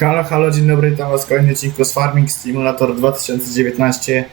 Halo, halo, dzień dobry, tam was kolejny odcinek z Farming Simulator 2019,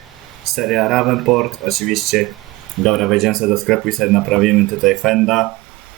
seria Ravenport, oczywiście. Dobra, wejdziemy sobie do sklepu i sobie naprawimy tutaj Fenda,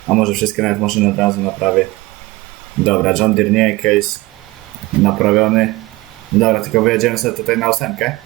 a może wszystkie nawet maszyny od razu naprawię. Dobra, John Deere nie, case naprawiony. Dobra, tylko wyjedziemy sobie tutaj na ósemkę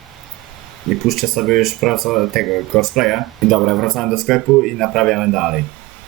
i puszczę sobie już pracę tego cosplaya. Dobra, wracamy do sklepu i naprawiamy dalej.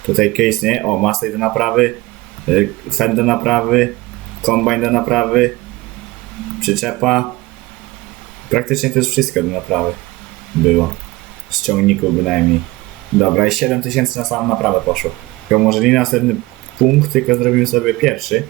Tutaj case nie, o, masę do naprawy, y, Fend do naprawy, kombajn do naprawy, przyczepa. Praktycznie to już wszystko do naprawy było. Z ciągników bynajmniej. Dobra, i 7000 na samą naprawę poszło. To może nie następny punkt, tylko zrobimy sobie pierwszy.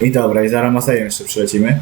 I dobra, i zaraz Masejem jeszcze przylecimy.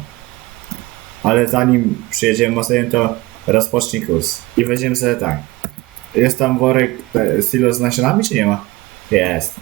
Ale zanim przyjedziemy Masejem, to rozpocznij kurs. I weźmiemy sobie tak. Jest tam worek e, silo z nasionami, czy nie ma? Jest.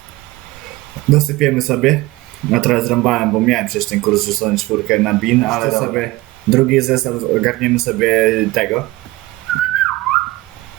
Dosypiemy sobie. No trochę zrąbałem, bo miałem przecież ten kurs rzucony czwórkę na bin, ale dobra. sobie drugi zestaw ogarniemy sobie tego.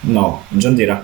No, John Deere'a.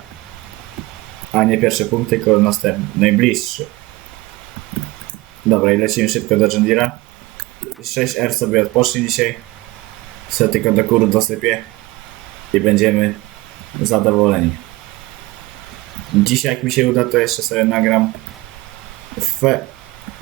A nie pierwszy punkt, tylko następny, najbliższy. Dobra, i lecimy szybko do John Deere'a. 6R sobie odpocznie dzisiaj. Sobie tylko do kur dosypię i będziemy zadowoleni. Dzisiaj jak mi się uda, to jeszcze sobie nagram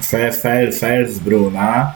fe, fel, Felsbruna.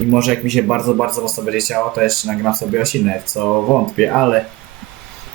I może jak mi się bardzo, bardzo mocno będzie chciało, to jeszcze nagram sobie Osinek, co wątpię, ale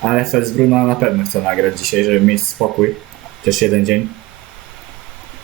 ale Felsbruna na pewno chcę nagrać dzisiaj, żeby mieć spokój. Też jeden dzień.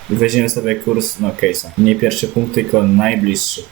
Weźmiemy sobie kurs, no case'a. Nie pierwszy punkt, tylko najbliższy.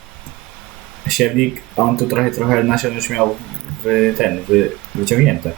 Siewnik, on tu trochę, trochę nasion już miał w ten, wy, wyciągnięte.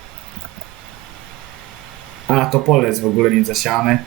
A, to pole jest w ogóle nie zasiane.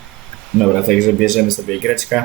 Dobra, także bierzemy sobie greczkę.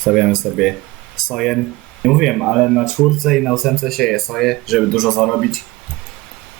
Stawiamy sobie sojen. Nie mówiłem, ale na czwórce i na ósemce sieję soję, żeby dużo zarobić.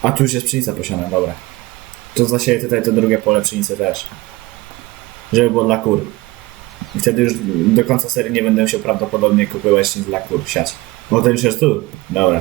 A tu już jest pszenica posiana, dobra. To zasieję tutaj to drugie pole pszenicy też. Żeby było dla kur. I wtedy już do końca serii nie będę musiał prawdopodobnie kupować nic dla kur siać. Bo to już jest tu. Dobra.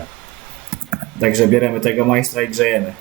Także bierzemy tego majstra i grzejemy.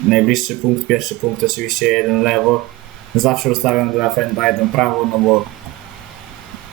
Najbliższy punkt, pierwszy punkt oczywiście jeden lewo. Zawsze ustawiam dla Fenda jeden prawo, no bo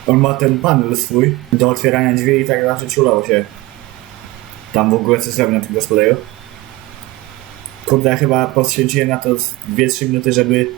on ma ten panel swój do otwierania drzwi i tak zawsze ciulało się. Tam w ogóle coś na tym displayu. Kurde, ja chyba poświęciłem na to z 2-3 minuty, żeby,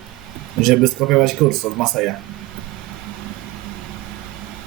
żeby skopiować kurs od Maseja.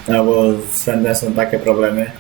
No bo z Fendem są takie problemy,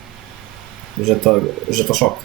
że to, że to szok.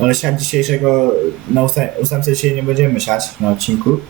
Ale siać dzisiejszego, na ósem- ósemce dzisiaj nie będziemy siać na odcinku.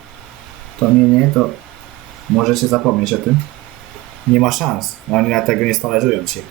To nie, nie, to możecie zapomnieć o tym. Nie ma szans, oni na tego nie stalerzują ci.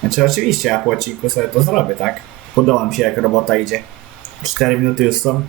Znaczy oczywiście, ja po odcinku sobie to zrobię, tak? Podoba mi się jak robota idzie. 4 minuty już są.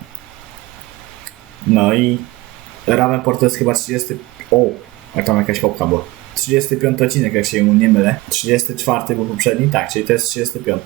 No i Ravenport to jest chyba 30... O, a tam jakaś chłopka była. 35 odcinek, jak się nie mylę. 34 był poprzedni, tak, czyli to jest 35.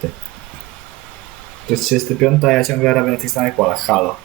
To jest 35, a ja ciągle robię na tych samych polach, halo.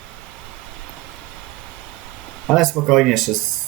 Ale spokojnie, jeszcze z...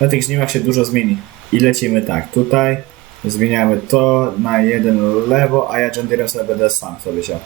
na tych żniwach się dużo zmieni. I lecimy tak, tutaj zmieniamy to na jeden lewo, a ja Deere sobie będę sam sobie siał.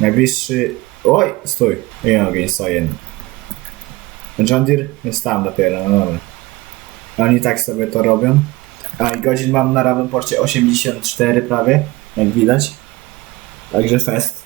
Najbliższy... Oj, stój. I ogień sojen. John Deere jest tam dopiero, no dobra. Oni tak sobie to robią. A i godzin mam na Ravenporcie 84 prawie, jak widać. Także fest.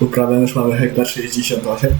Uprawiony już mamy hektar 68.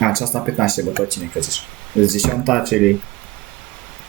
A, czas na 15, bo to odcinek przecież. Jest 10, czyli...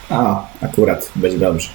A, akurat, będzie dobrze.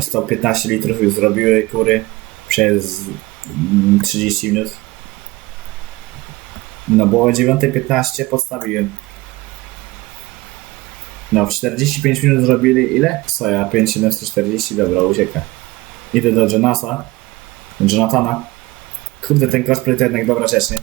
115 litrów już zrobiły kury przez mm, 30 minut. No bo o 9.15 podstawiłem. No w 45 minut zrobili ile? Co ja? 5740? Dobra, ucieka. Idę do Jonasa. Jonathana. Kurde, ten cosplay to jednak dobra rzecz, nie?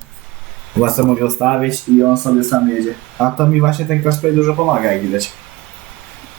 Sobie mogę ustawić i on sobie sam jedzie. A to mi właśnie ten cosplay dużo pomaga, jak widać.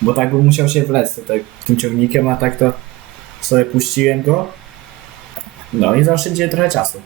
Bo tak bym musiał się wlec tutaj tym ciągnikiem, a tak to sobie puściłem go. No i zaoszczędziłem trochę czasu.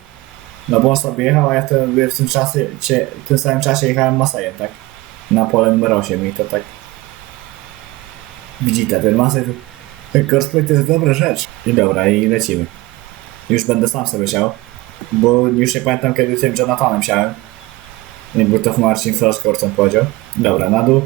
No bo on sobie jechał, a ja w tym, czasie, w tym samym czasie jechałem Masejem, tak? Na pole numer 8 i to tak... Widzicie, ten Masej, ten cosplay to jest dobra rzecz. I dobra, i lecimy. Już będę sam sobie siał, bo już nie pamiętam kiedy tym Jonathanem siałem. Jakby to Marcin Frostkorcem powiedział. Dobra, na dół.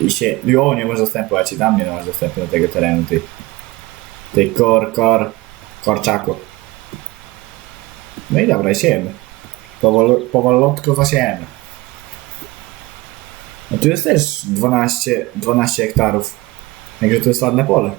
I się, jo, nie masz dostępu, a ci dam nie masz dostępu do tego terenu, ty. Ty kor, kor, korczaku. No i dobra, siejemy. Powol, zasiejemy. No tu jest też 12, 12 hektarów. Także to jest ładne pole.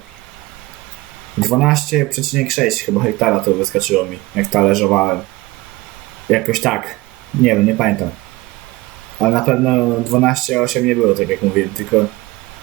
12,6 chyba hektara to wyskoczyło mi, jak talerzowałem. Jakoś tak. Nie wiem, nie pamiętam. Ale na pewno 12,8 nie było, tak jak mówiłem, tylko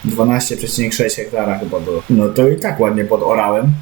12,6 hektara chyba było. No to i tak ładnie podorałem.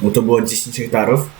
Bo to było 10 hektarów.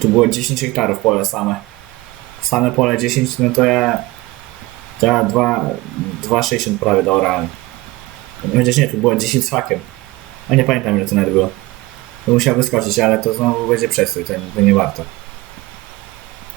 Tu było 10 hektarów pole same. Same pole 10, no to ja... To ja 2 2,60 prawie doorałem. Chociaż nie, tu było 10 z hakiem. A nie pamiętam ile to nawet było. To musiał wyskoczyć, ale to znowu będzie przestój, to, to nie warto.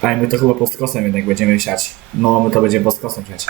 Ale my to chyba pod skosem jednak będziemy siać. No, my to będziemy pod skosem siać.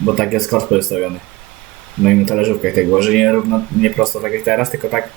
Bo tak jest koszt pozostawiony. No i na talerzówkach tego, że nie równo, nie prosto tak jak teraz, tylko tak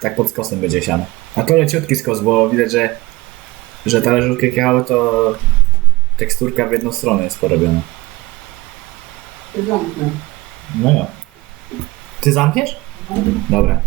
tak pod skosem będzie siane. A to leciutki skos, bo widać, że że talerzówki jak jechały, to teksturka w jedną stronę jest porobiona. Zamknę. No ja. Ty zamkniesz? Dobra.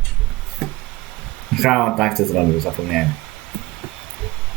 Ha, tak to zrobił, zapomniałem.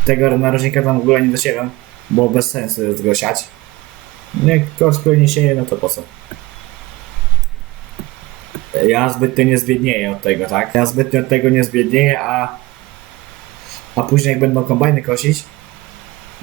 Tego narożnika tam w ogóle nie dosiewam, bo bez sensu jest go siać. Jak kors pełni sieje, no to po co? Ja zbytnio nie zbiednieję od tego, tak? Ja zbytnio od tego nie zbiednieję, a a później jak będą kombajny kosić,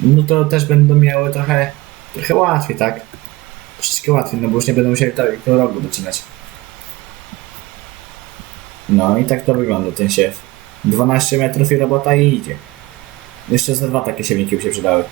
no to też będą miały trochę, trochę łatwiej, tak? Troszeczkę łatwiej, no bo już nie będą musieli tego rogu docinać. No i tak to wygląda ten siew. 12 metrów i robota i idzie. Jeszcze ze dwa takie siewniki by się przydały.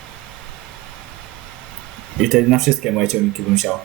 I wtedy na wszystkie moje ciągniki bym chciał.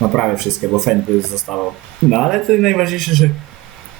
No prawie wszystkie, bo fen by zostawał. No ale to najważniejsze, że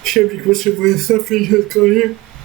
siewnik potrzebuje 150 koni.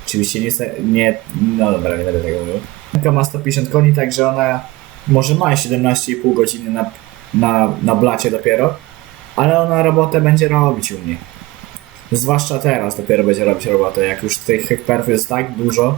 Oczywiście nie, nie, no dobra, nie będę tego mówił. Taka ma 150 koni, także ona może ma 17,5 godziny na, na, na blacie dopiero, ale ona robotę będzie robić u mnie. Zwłaszcza teraz dopiero będzie robić robotę, jak już tych hektarów jest tak dużo,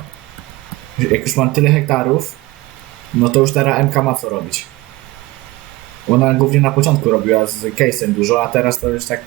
jak już mam tyle hektarów, no to już teraz MK ma co robić. Ona głównie na początku robiła z case'em dużo, a teraz to już tak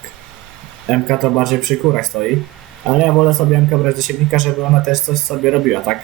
MK to bardziej przy kurach stoi. Ale ja wolę sobie MK brać do siewnika, żeby ona też coś sobie robiła, tak?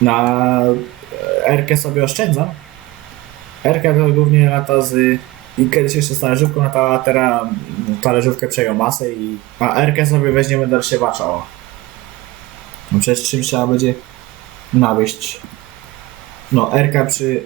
Na Rkę sobie oszczędzam. Rka to głównie lata z... I kiedyś jeszcze z talerzówką latała, teraz talerzówkę przejął masę i... A Rkę sobie weźmiemy do rozsiewacza, o. No przecież czymś trzeba będzie nawieść. No, Rka przy...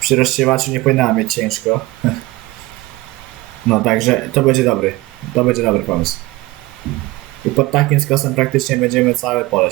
Przy rozsiewaczu nie powinna mieć ciężko. No także to będzie dobry. To będzie dobry pomysł. I pod takim skosem praktycznie będziemy całe pole.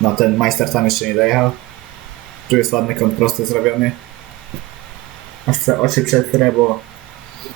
No ten majster tam jeszcze nie dojechał. Tu jest ładny kąt prosty zrobiony. Aż te oczy przed bo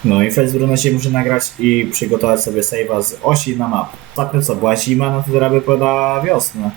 No i Face Bruno się muszę nagrać i przygotować sobie save'a z osi na map. Tak co, była zima, no to teraz wypada wiosna.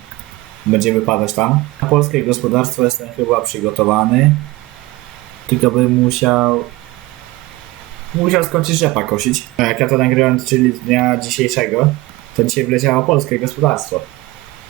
Będzie wypadać tam. Na polskie gospodarstwo jestem chyba przygotowany. Tylko bym musiał musiał skończyć rzepa kosić. Jak ja to nagrywam, czyli dnia dzisiejszego, to dzisiaj wleciało polskie gospodarstwo.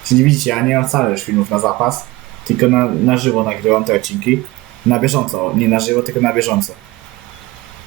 Czyli widzicie, ja nie mam wcale już filmów na zapas, tylko na, na żywo nagrywam te odcinki. Na bieżąco, nie na żywo, tylko na bieżąco.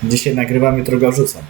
Dzisiaj nagrywam, jutro go wrzucam.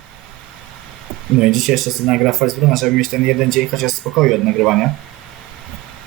No i dzisiaj jeszcze sobie nagra Facebooka, żeby mieć ten jeden dzień chociaż spokoju od nagrywania.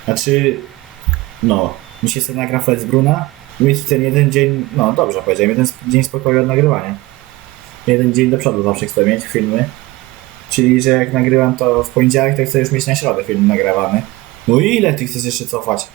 Znaczy, no, dzisiaj sobie nagra Bruna, mieć ten jeden dzień, no dobrze powiedziałem, jeden dzień spokoju od nagrywania jeden dzień do przodu zawsze chcę mieć filmy. Czyli, że jak nagrywam to w poniedziałek, to chcę już mieć na środę film nagrywany. No i ile ty chcesz jeszcze cofać?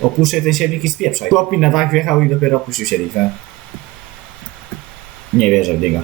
Opuszczaj ten siewnik i spieprzaj. Chłop na dach wjechał i dopiero opuścił siewnik, tak? Nie wierzę w niego.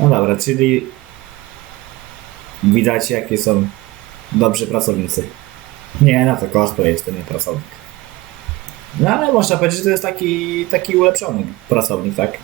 No dobra, czyli widać jakie są dobrzy pracownicy. Nie, no to cosplay jest ten pracownik. No ale można powiedzieć, że to jest taki, taki ulepszony pracownik, tak?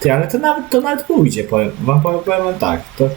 Ty, ale to nawet, to nawet pójdzie, powiem, wam powiem, powiem tak, to...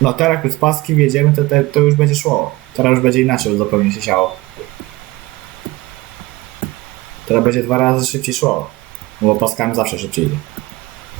No teraz z paski wjedziemy, to, to, już będzie szło. Teraz już będzie inaczej zupełnie się siało. Teraz będzie dwa razy szybciej szło. Bo paskami zawsze szybciej idzie.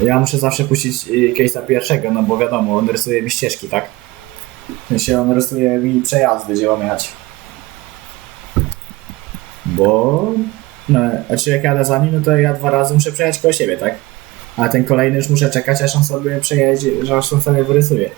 Ja muszę zawsze puścić y, case'a pierwszego, no bo wiadomo, on rysuje mi ścieżki, tak? W on rysuje mi przejazdy, gdzie mam jechać. Bo No, a czy jak jadę za nim, no to ja dwa razy muszę przejechać koło siebie, tak? A ten kolejny już muszę czekać, aż on sobie przejedzie, aż on sobie wyrysuje.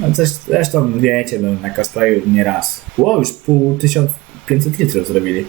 No coś, zresztą wiecie, no na cosplayu nie raz. Ło, już pół 1500 litrów zrobili.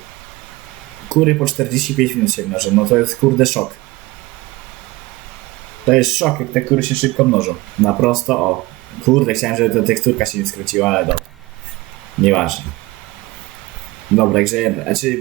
Kury po 45 minut się mnożą, no to jest kurde szok. To jest szok, jak te kury się szybko mnożą. Na prosto, o. Kurde, chciałem, żeby ta teksturka się nie skróciła, ale dobra. Nieważne. Dobra, grzejemy. Znaczy,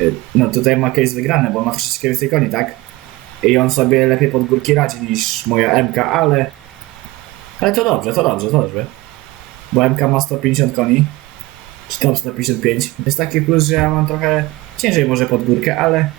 y, no tutaj ma case wygrany, bo ma troszeczkę więcej koni, tak? I on sobie lepiej pod górki radzi niż moja MK, ale... Ale to dobrze, to dobrze, to dobrze. Bo MK ma 150 koni, czy tam 155. Jest taki plus, że ja mam trochę ciężej może pod górkę, ale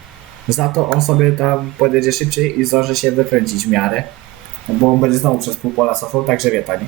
za to on sobie tam podjedzie szybciej i zdąży się wykręcić w miarę. Bo on będzie znowu przez pół pola cofał, także wie pani.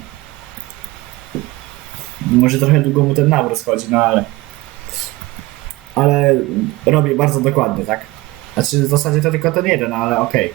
Może trochę długo mu ten nawrót schodzi, no ale... Ale robi bardzo dokładnie, tak? Znaczy w zasadzie to tylko ten jeden, ale okej.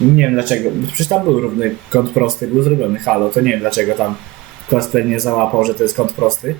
Nie wiem dlaczego. Przecież tam był równy kąt prosty, był zrobiony halo, to nie wiem dlaczego tam cosplay nie załapał, że to jest kąt prosty.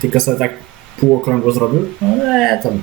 Tylko sobie tak półokrągło zrobił. No nie, tam.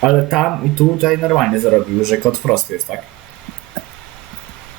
Ale tam i tutaj normalnie zrobił, że kąt prosty jest, tak?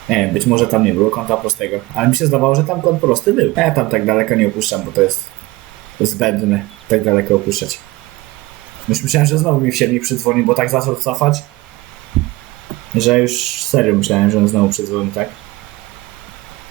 Nie wiem, być może tam nie było kąta prostego, ale mi się zdawało, że tam kąt prosty był. Ja tam tak daleko nie opuszczam, bo to jest zbędne tak daleko opuszczać. Myślałem, że znowu mi w siedmi przydzwoni, bo tak zaczął cofać, że już serio myślałem, że on znowu przydzwoni, tak?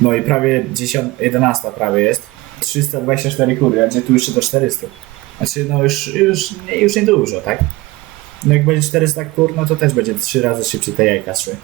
No i prawie 10, 11 prawie jest. 324 kury, a gdzie tu jeszcze do 400? Znaczy, no już, już, nie, już niedużo, tak? No jak będzie 400 kur, no to też będzie 3 razy szybciej te jajka szły.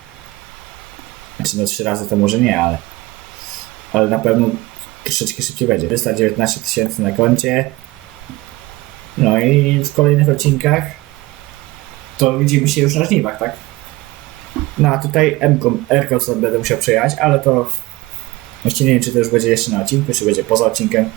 Znaczy, no 3 razy to może nie, ale... Ale na pewno troszeczkę szybciej będzie. 319 tysięcy na koncie. No i w kolejnych odcinkach to widzimy się już na żniwach, tak? No a tutaj R-ką sobie będę musiał przejechać, ale to właściwie nie wiem, czy to już będzie jeszcze na odcinku, czy będzie poza odcinkiem.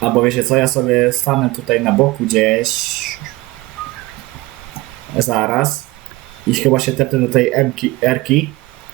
Albo wiecie co, ja sobie stanę tutaj na boku gdzieś zaraz i chyba się tepnę do tej R-ki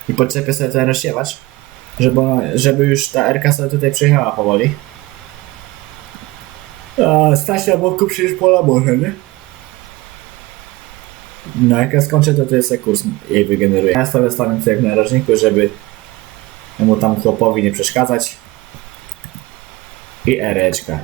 i podczepię sobie ten rozsiewacz, żeby, żeby już ta R-ka sobie tutaj przejechała powoli. A, stać na boku przecież pola może, nie? No jak ja skończę, to to jest kurs jej wygeneruje. Ja sobie stanę tutaj jak na żeby mu tam chłopowi nie przeszkadzać. I ereczka.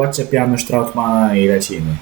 Odczepiamy Strautmana i lecimy.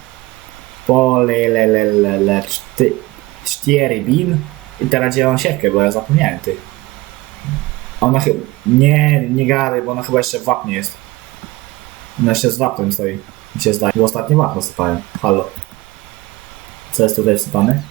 Pole le le le le cztery bin. I teraz działam siewkę, bo ja zapomniałem ty. Ona chyba... Nie, nie gadaj, bo ona chyba jeszcze w wapnie jest. Ona jeszcze z wapnem stoi. Mi się zdaje. Bo ostatnio wapno sypałem. Halo. Co jest tutaj wsypane?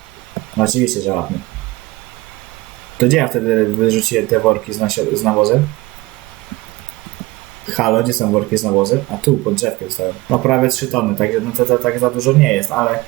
No oczywiście, że. To gdzie ja wtedy wyrzuciłem te worki z, nasio- z nawozem? Halo, gdzie są worki z nawozem? A tu, pod drzewkiem stoją. No prawie 3 tony, także no to, to tak za dużo nie jest, ale...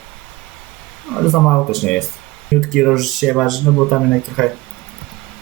Ale za mało też nie jest. Miutki rozsiewacz, no bo tam jednak trochę...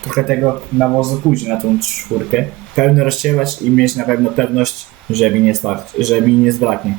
Trochę tego nawozu pójdzie na tą czwórkę. Pełny rozsiewacz i mieć na pewno pewność, że mi nie starczy, że mi nie zbraknie.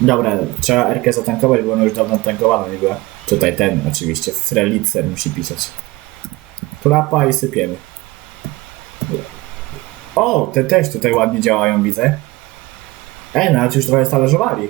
Dobra, trzeba Erkę zatankować, bo ona już dawno tankowana nie była. Tutaj ten oczywiście, Frelicer musi pisać. Klapa i sypiemy. O, te też tutaj ładnie działają, widzę. Ej, nawet już trochę stależowali.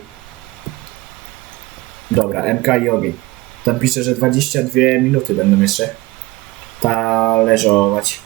Dobra, MK i ogień. Tam pisze, że 22 minuty będą jeszcze tależować.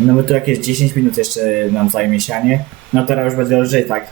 No my tu jakieś 10 minut jeszcze nam zajmie sianie. No teraz już będzie lżej, tak?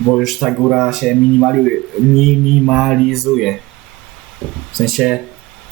Bo już ta góra się minimalizuje. W sensie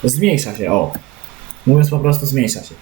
zmniejsza się, o. Mówiąc po prostu zmniejsza się.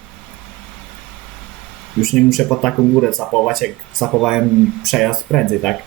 Już nie muszę pod taką górę capować, jak capowałem przejazd prędzej, tak?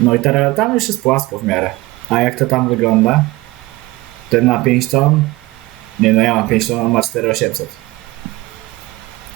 No i teraz tam już jest płasko w miarę. A jak to tam wygląda? Ten ma 5 ton? Nie no, ja mam 5 ton, on ma 4800.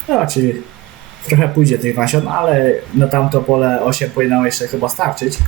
No, czyli trochę pójdzie tych nasion, ale na tamto pole 8 powinno jeszcze chyba starczyć.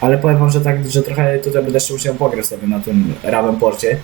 Ale powiem wam, że tak, że trochę tutaj będę jeszcze musiał pograć sobie na tym rawem porcie.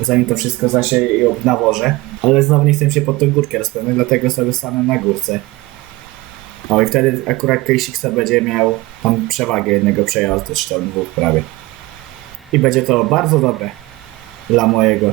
Zanim to wszystko zasieje i nawożę. Ale znowu nie chcę się pod tą górkę rozpełniać, dlatego sobie stanę na górce. O i wtedy akurat Kejsiksa będzie miał tam przewagę jednego przejazdu, czy tam dwóch prawie. I będzie to bardzo dobre dla mojego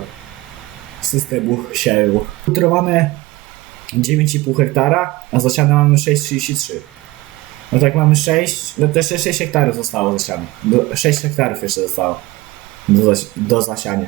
systemu siewu. Mamy 9,5 hektara, a zasiane mamy 6,33. No tak mamy 6, no jeszcze 6 hektarów zostało zasiane. Do, 6 hektarów jeszcze zostało do, do zasiania.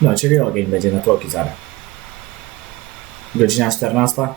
No, czyli ogień będzie na tłoki zaraz. Godzina 14.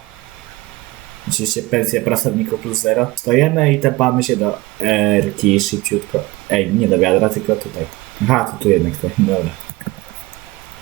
Oczywiście pensja pracowników plus zero. Stojemy i tepamy się do Erki szybciutko. Ej, nie do wiadra, tylko tutaj. Aha, to tu jednak to. Dobra.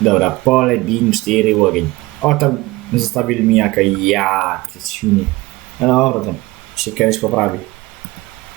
Dobra, pole, bin, 4, ogień. O, zostawili mi jaka ja, te świnie. No dobra, tam się kiedyś poprawi.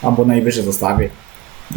Albo najwyżej zostawię.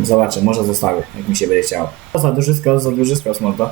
Zobaczę, może zostawię, jak mi się będzie chciało. Za duży skos, za duży skos, mordo.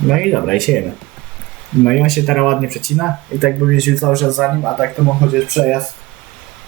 No i dobra, i siejemy. No i on się teraz ładnie przecina i tak bym jeździł cały czas za nim, a tak to mam chociaż przejazd.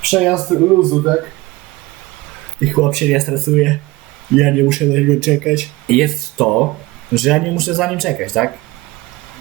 Przejazd luzu, tak? I chłop się nie stresuje. Ja nie muszę na niego czekać. Jest to, że ja nie muszę za nim czekać, tak?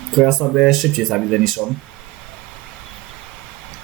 Tylko ja sobie szybciej zawidę niż on.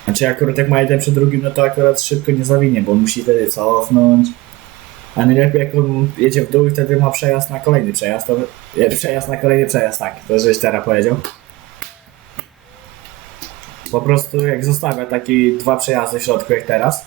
Znaczy akurat jak ma jeden przed drugim, no to akurat szybko nie zawinie, bo on musi wtedy cofnąć. A najlepiej jak on jedzie w dół i wtedy ma przejazd na kolejny przejazd, to e, przejazd na kolejny przejazd, tak, to żeś teraz powiedział. Po prostu jak zostawia takie dwa przejazdy w środku jak teraz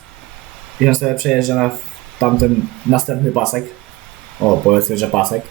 i on sobie przejeżdża na tamten następny pasek, o powiedzmy, że pasek,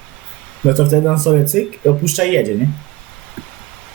no to wtedy on sobie cyk, opuszcza i jedzie, nie?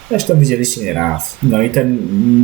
Zresztą widzieliście nie raz. No i ten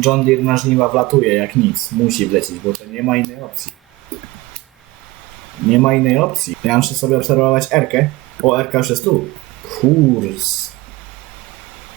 John Deere na żniwa wlatuje jak nic, musi wlecieć, bo to nie ma innej opcji. Nie ma innej opcji. Ja muszę sobie obserwować Erkę. O, Erka już jest tu. Kurs.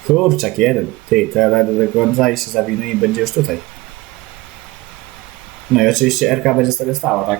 Kurczak jeden. Ty, to ja będę do i się zawinę i będzie już tutaj. No i oczywiście Erka będzie sobie stała, tak?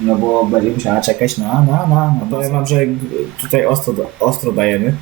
No bo będzie musiała czekać na, na, na. No powiem wam, że g- tutaj ostro, ostro dajemy.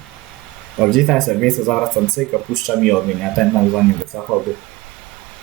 O, gdzie ta jestem? Miejsce zawracam cyk, opuszcza mi ogień, a ten tam za nim do zachodu.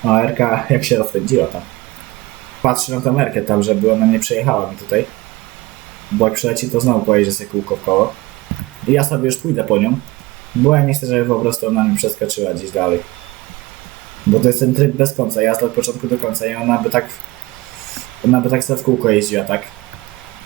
A Erka jak się rozpędziła tam. Patrzę na tę Erkę tam, żeby ona nie przejechała mi tutaj. Bo jak przyleci, to znowu pojedzie sobie kółko w koło. I ja sobie już pójdę po nią. Bo ja nie chcę, żeby po prostu ona mi przeskoczyła gdzieś dalej. Bo to jest ten tryb bez końca, jazda od początku do końca i ona by tak... Ona by tak sobie w kółko jeździła, tak?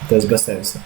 To jest bez sensu.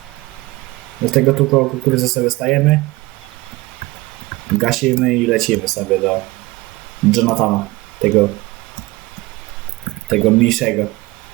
Dlatego tu koło kukurydzy sobie stajemy. Gasimy i lecimy sobie do Jonathana. Tego... Tego mniejszego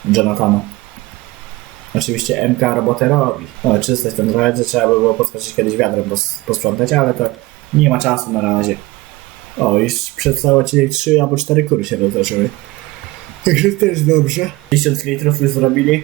Jonathana. Oczywiście MK robotę robi. O, czystość ten że trzeba by było podskoczyć kiedyś wiadrem pos- posprzątać, ale to nie ma czasu na razie. O, już przez cały odcinek 3 albo 4 kury się rozdarzyły. Także też dobrze. 1000 litrów już zrobili.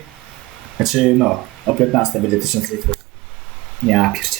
Znaczy, no, o 15 będzie 1000 litrów. Nie, pierdzie.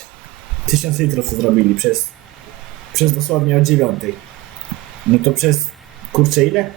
1000 litrów zrobili przez, przez dosłownie od 9. No to przez, kurczę ile?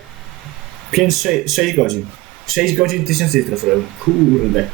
5, 6, 6 godzin. 6 godzin 1000 litrów robił. Kurde.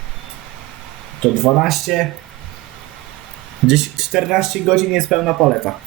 To 12. Gdzieś 14 godzin jest pełna paleta.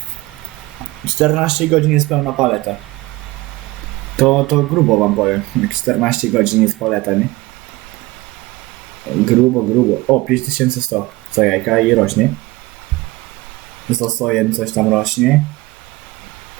14 godzin jest pełna paleta. To, to grubo wam powiem. Jak 14 godzin jest paleta, nie? Grubo, grubo. O, 5100 za jajka i rośnie. Za sojem coś tam rośnie.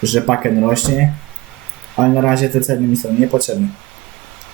Rzepaken rośnie. Ale na razie te ceny mi są niepotrzebne.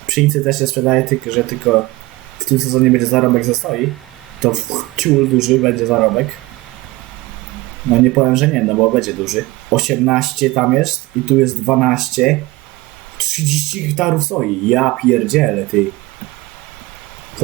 Pszenicy też się sprzedaje, tylko że tylko w tym sezonie będzie zarobek zastoi, to w ciul duży będzie zarobek. No nie powiem, że nie, no bo będzie duży. 18 tam jest i tu jest 12. 30 hektarów soi. Ja pierdzielę, ty.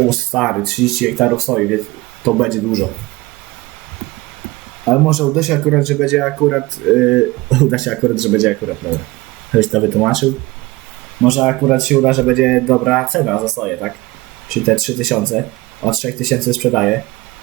O stary, 30 hektarów soi, więc to będzie dużo. Ale może uda się akurat, że będzie akurat... Yy, uda się akurat, że będzie akurat, dobra. Ktoś to wytłumaczył. Może akurat się uda, że będzie dobra cena za soję, tak? Czyli te 3000, od 3000 sprzedaję.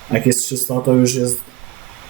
A jak jest 300, to już jest,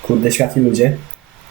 kurde, świat i ludzie.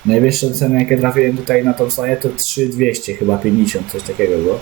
Najwyższą cenę, jakie trafiłem tutaj na tą soję, to 3200, chyba 50, coś takiego było.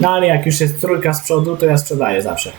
No ale jak już jest trójka z przodu, to ja sprzedaję zawsze.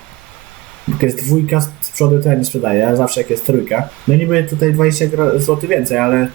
Jak jest dwójka z przodu, to ja nie sprzedaję, ja zawsze jak jest trójka. No niby tutaj 20 zł więcej, ale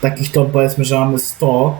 takich ton powiedzmy, że mamy 100,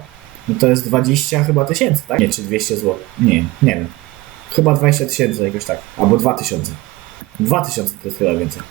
no to jest 20 chyba tysięcy, tak? Nie, czy 200 zł. Nie, nie wiem. Chyba 20 tysięcy jakoś tak. Albo 2000. 2000 to jest chyba więcej.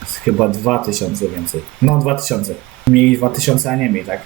Jest chyba 2000 więcej. No 2000. Mniej 2000, a nie mniej, tak?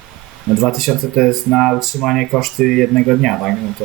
No 2000 to jest na utrzymanie koszty jednego dnia, tak? No to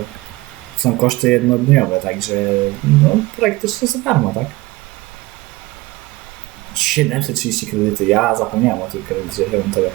są koszty jednodniowe, także no praktycznie za darmo, tak? 730 kredyty. Ja zapomniałem o tym kredycie, ja tyle.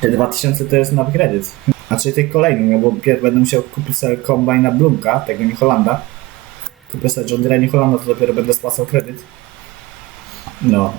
Te 2000 to jest na kredyt. Znaczy tych kolejnych, no bo pierw będę musiał kupić sobie kombajna Blumka, tego New Hollanda. Kupię sobie John Deere New Hollanda, to dopiero będę spłacał kredyt. No.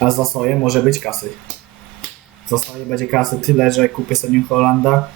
A za soję może być kasy. Za soję będzie kasy tyle, że kupię sobie New Hollanda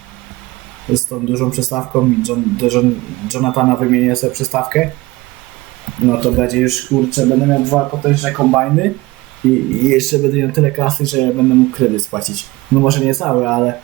z tą dużą przystawką i John, Jonathana wymienię sobie przystawkę. No to będzie już, kurczę, będę miał dwa potężne kombajny i, i jeszcze będę miał tyle kasy, że będę mógł kredyt spłacić. No może nie cały, ale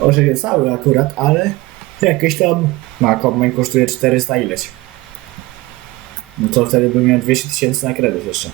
może nie cały akurat, ale jakieś tam... No kombajn kosztuje 400 ileś. No to wtedy bym miał 200 tysięcy na kredyt jeszcze.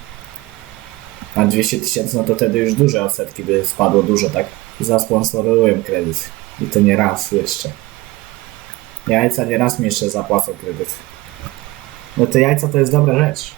A 200 tysięcy, no to wtedy już duże odsetki by spadło dużo, tak? Zasponsoruję kredyt. I to nie raz jeszcze. Jajca nie raz mi jeszcze zapłacą kredyt. No te jajca to jest dobra rzecz.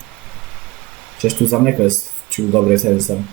Przecież tu za mleko jest wciął dobry sensem.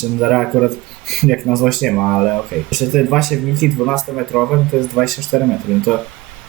Czym zaraz akurat jak na złość nie ma, ale okej. Jeszcze te dwa siewniki 12-metrowe, no to jest 24 metry. No to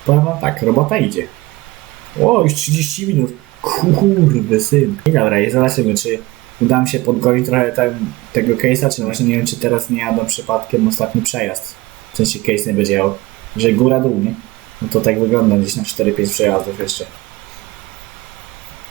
powiem wam tak, robota idzie. O, już 30 minut. Kurde syn. I dobra, i zobaczymy, czy uda mi się podgonić trochę ten, tego case'a, czy właśnie nie wiem, czy teraz nie jadą przypadkiem ostatni przejazd. W sensie case nie będzie jechał, że góra dół, nie? No to tak wygląda gdzieś na 4-5 przejazdów jeszcze.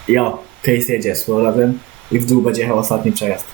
Jo, case jedzie z powrotem i w dół będzie jechał ostatni przejazd.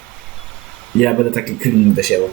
Ja będę taki clean do siebie.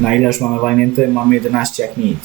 Na ile już mamy walnięty? Mamy 11 jak nic.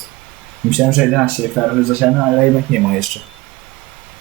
Myślałem, że 11 hektarów zasiane, ale jednak nie ma jeszcze.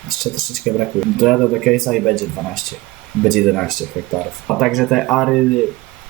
Jeszcze troszeczkę brakuje. Dojadę do case'a i będzie 12. Będzie 11 hektarów. A także te ary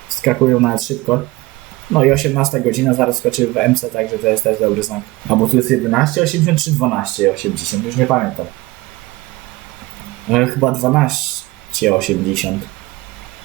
skakują nawet szybko. No i 18 godzina zaraz skoczy w MC, także to jest też dobry znak. A bo tu jest 11,80 czy 12,80, już nie pamiętam. Ale chyba 12,80.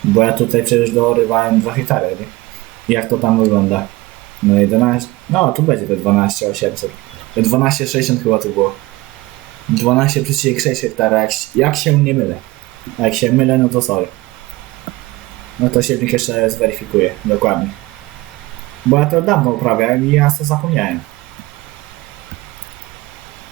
Bo ja tutaj przecież dorywałem 2 hektary, nie? Jak to tam wygląda? No 11, no tu będzie te 12,800. 12,60 chyba to było. 12,6 hektara, jak, jak się nie mylę. A jak się mylę, no to sorry. No to silnik jeszcze zweryfikuję, dokładnie. Bo ja to dawno uprawiałem i ja to zapomniałem.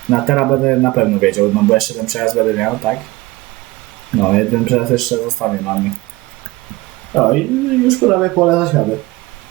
Na teraz będę na pewno wiedział, no bo jeszcze ten przejazd będę miał, tak? No, jeden przejazd jeszcze zostanie na mnie. O, i już prawie pole zasiadę.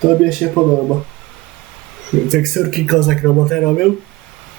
To mnie się podoba. Teksturki kozak robotę robił.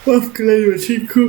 A w kolejnym odcinku...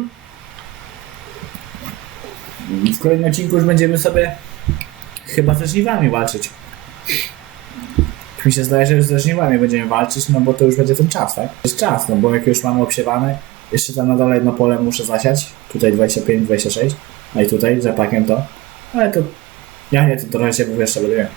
W kolejnym odcinku już będziemy sobie chyba ze żniwami walczyć. Mi się zdaje, że już ze żniwami będziemy walczyć, no bo to już będzie ten czas, tak? Jest czas, no bo jak już mamy obsiewane, jeszcze tam na dole jedno pole muszę zasiać. Tutaj 25, 26, a i tutaj rzepakiem to. Ale to ja nie, to trochę się jeszcze będę.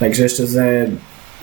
Także jeszcze ze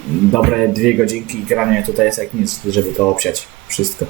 dobre dwie godzinki grania tutaj jest jak nic, żeby to obsiać wszystko.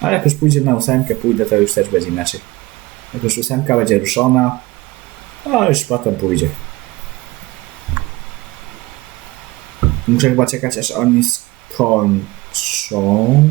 Ale jak już pójdzie na ósemkę, pójdę, to już też będzie inaczej. Jak już ósemka będzie ruszona, a już potem pójdzie. Muszę chyba czekać, aż oni skończą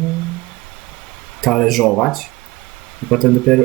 talerzować i potem dopiero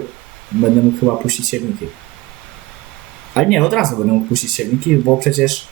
będę mógł chyba puścić siewniki. Ale nie, od razu będę mógł puścić siewniki, bo przecież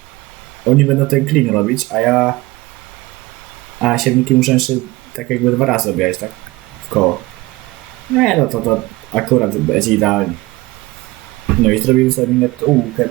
oni będą ten clean robić, a ja a siewniki muszę jeszcze tak jakby dwa razy obijać, tak? W koło. Nie, no to, to akurat będzie idealnie. No i zrobimy sobie minetówkę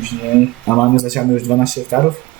później. A mamy zasiane już 12 hektarów?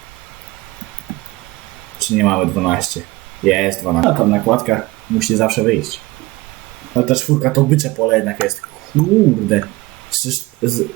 Czy nie mamy 12? Jest 12. No tam nakładka musi zawsze wyjść. No ta czwórka to bycze pole jednak jest. Kurde. Przecież z,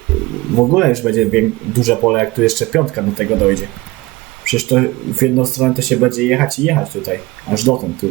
w ogóle już będzie duże pole, jak tu jeszcze piątka do tego dojdzie. Przecież to w jedną stronę to się będzie jechać i jechać tutaj. Aż dotąd tu.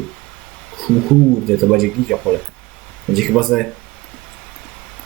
Kurde, to będzie giga pole. Będzie chyba ze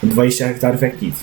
20 hektarów jak nic.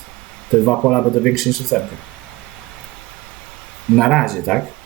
Te dwa pola będą większe niż ósemka. Na razie, tak?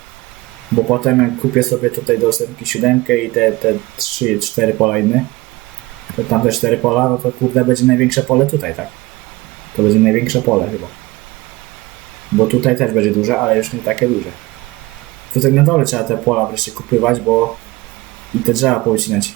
Bo potem jak kupię sobie tutaj do ósemki siódemkę i te, te 3, 4 pola inne, to tam te 4 pola, no to kurde będzie największe pole tutaj, tak? To będzie największe pole chyba. Bo tutaj też będzie duże, ale już nie takie duże. Tutaj na dole trzeba te pola wreszcie kupywać, bo i te drzewa poucinać.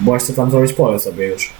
Bo chcę tam zrobić pole sobie już.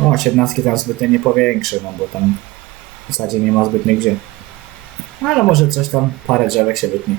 O, 17 tam zbytnio nie powiększy, no bo tam w zasadzie nie ma zbytnio gdzie. Ale może coś tam, parę drzewek się wytnie.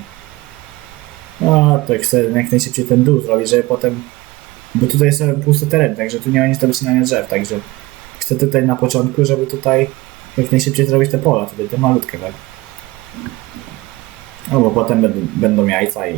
No, to chcę jak najszybciej ten dół zrobić, żeby potem... Bo tutaj jest pusty teren, także tu nie ma nic do wycinania drzew, także chcę tutaj na początku, żeby tutaj jak najszybciej zrobić te pola, tutaj te malutkie, tak? No bo potem będą, będą jajca i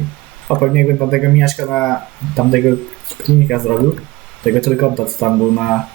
A pewnie jakbym tam tego mieszka na tamtego klinika zrobił, tego trójkąta, co tam był na,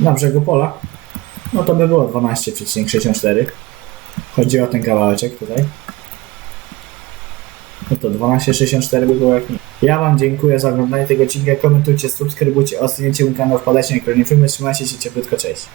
na brzegu pola, no to by było 12,64. Chodzi o ten kawałeczek tutaj. No to 12,64 by było jak nie. Ja wam dziękuję za oglądanie tego odcinka. Komentujcie, subskrybujcie, ostaniecie mój kanał, wpadajcie na kolejne filmy. Trzymajcie się cieplutko, cześć.